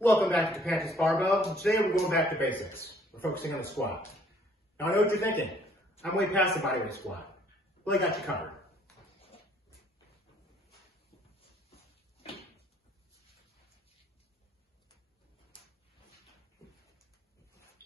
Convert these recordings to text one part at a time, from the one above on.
Welcome back to Kapantas Barbell. Today we're going back to basics. We're focusing on the squat. Now I know what you're thinking. I'm way past the bodyweight squat. Well, I got you covered.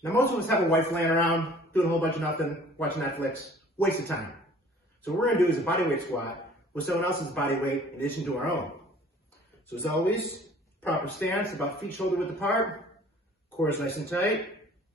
Now most of us have a wife laying around, doing a whole bunch of nothing, watching Netflix, waste of time. So what we're gonna do is a bodyweight squat with someone else's body weight in addition to our own. So as always, proper stance, about feet shoulder width apart, core is nice and tight,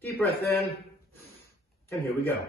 deep breath in, and here we go.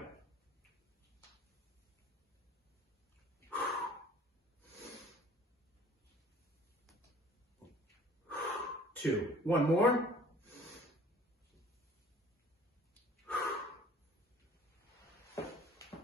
Two, one more.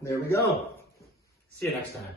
There we go. See you next time.